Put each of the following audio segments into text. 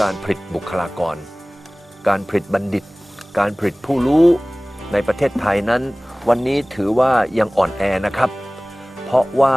การผลิตบุคลากร การผลิตบัณฑิต การผลิตผู้รู้ในประเทศไทยนั้น วันนี้ถือว่ายังอ่อนแอนะครับ เพราะว่า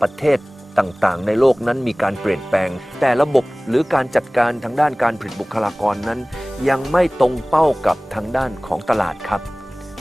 ประเทศต่างๆ ในโลกนั้นมีการเปลี่ยนแปลง แต่ระบบหรือการจัดการทางด้านการผลิตบุคลากรนั้น ยังไม่ตรงเป้ากับทางด้านของตลาดครับ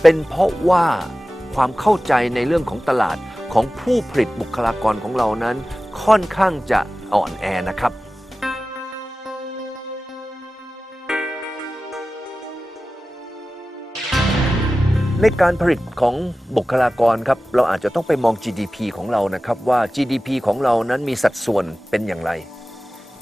เป็นเพราะว่าความเข้าใจในเรื่องของตลาดของผู้ผลิตบุคลากรของเรานั้น ค่อนข้างจะอ่อนแอนะครับ ในการผลิตของบุคลากรครับเราอาจจะต้องไปมอง GDP ของเรานะครับว่า GDP ของเรานั้นมีสัดส่วนเป็นอย่างไร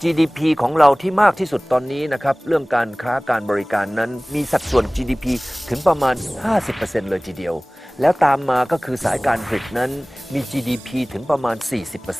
GDP ของเราที่มากที่สุดตอนนี้นะครับเรื่องการค้าการบริการนั้นมีสัดส่วน GDP ถึงประมาณ 50%เลยทีเดียว แล้วตามมาก็คือสายการผลิตนั้นมี GDP ถึงประมาณ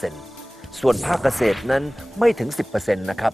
40%ส่วนภาคเกษตรนั้นไม่ถึง 10%นะครับ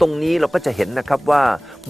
ตรงนี้เราก็จะเห็นนะครับว่า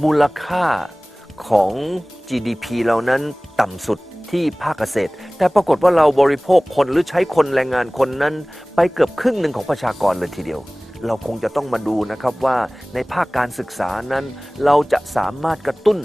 มูลค่า ของ GDP เรานั้นต่ำสุดที่ภาคเกษตร แต่ปรากฏว่าเราบริโภคคนหรือใช้คนแรงงานคนนั้นไปเกือบครึ่งหนึ่งของประชากรเลยทีเดียว เราคงจะต้องมาดูนะครับว่าในภาคการศึกษานั้น เราจะสามารถกระตุ้น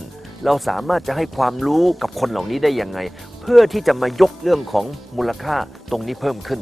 เราสามารถจะให้ความรู้กับคนเหล่านี้ได้ยังไง เพื่อที่จะมายกเรื่องของมูลค่าตรงนี้เพิ่มขึ้น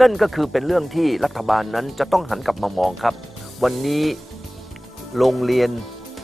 นั่นก็คือเป็นเรื่องที่รัฐบาลนั้นจะต้องหันกลับมามองครับ วันนี้โรงเรียน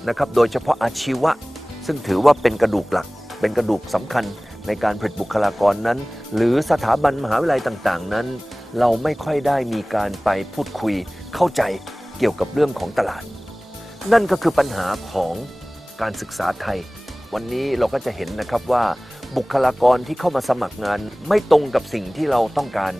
นะครับโดยเฉพาะอาชีวะ ซึ่งถือว่าเป็นกระดูกหลัก เป็นกระดูกสำคัญในการผลิตบุคลากรนั้น หรือสถาบันมหาวิทยาลัยต่างๆ นั้น เราไม่ค่อยได้มีการไปพูดคุยเข้าใจเกี่ยวกับเรื่องของตลาด นั่นก็คือปัญหาของการศึกษาไทย วันนี้เราก็จะเห็นนะครับว่าบุคลากรที่เข้ามาสมัครงานไม่ตรงกับสิ่งที่เราต้องการ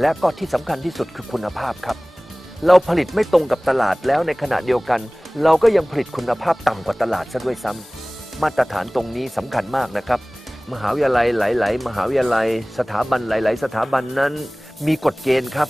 และก็ที่สำคัญที่สุดคือคุณภาพครับ เราผลิตไม่ตรงกับตลาดแล้วในขณะเดียวกัน เราก็ยังผลิตคุณภาพต่ำกว่าตลาดซะด้วยซ้ำมาตรฐานตรงนี้สำคัญมากนะครับ มหาวิทยาลัยหลาย ๆ มหาวิทยาลัย สถาบันหลาย ๆ สถาบันนั้น มีกฎเกณฑ์ครับ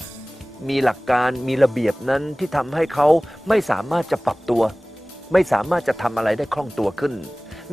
มีหลักการมีระเบียบนั้นที่ทำให้เขาไม่สามารถจะปรับตัว ไม่สามารถจะทำอะไรได้คล่องตัวขึ้น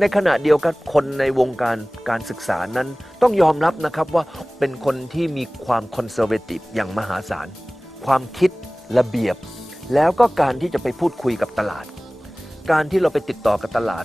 ในขณะเดียวกันคนในวงการการศึกษานั้น ต้องยอมรับนะครับว่าเป็นคนที่มีความคอนเซอร์เวทีฟอย่างมหาศาลความคิด ระเบียบ แล้วก็การที่จะไปพูดคุยกับตลาด การที่เราไปติดต่อกับตลาด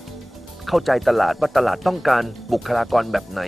เข้าใจตลาดว่าตลาดต้องการบุคลากรแบบไหน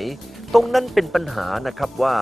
ตรงนั้นเป็นปัญหานะครับว่า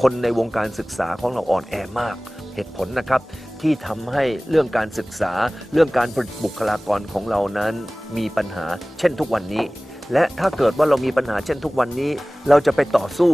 คนในวงการศึกษาของเราอ่อนแอมากเหตุผลนะครับที่ทำให้เรื่องการศึกษาเรื่องการบุคลากรของเรานั้นมีปัญหาเช่นทุกวันนี้ และถ้าเกิดว่าเรามีปัญหาเช่นทุกวันนี้ เราจะไปต่อสู้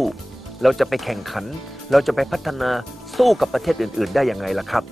เราจะไปแข่งขัน เราจะไปพัฒนาสู้กับประเทศอื่น ๆ ได้ยังไงล่ะครับ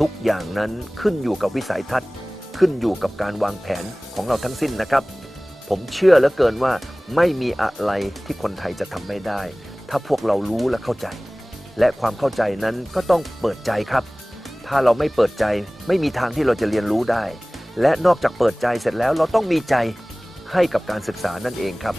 ทุกอย่างนั้นขึ้นอยู่กับวิสัยทัศน์ ขึ้นอยู่กับการวางแผนของเราทั้งสิ้นนะครับ ผมเชื่อเหลือเกินว่าไม่มีอะไรที่คนไทยจะทำไม่ได้ ถ้าพวกเรารู้และเข้าใจ และความเข้าใจนั้นก็ต้องเปิดใจครับ ถ้าเราไม่เปิดใจไม่มีทางที่เราจะเรียนรู้ได้ และนอกจากเปิดใจเสร็จแล้วเราต้องมีใจให้กับการศึกษานั่นเองครับ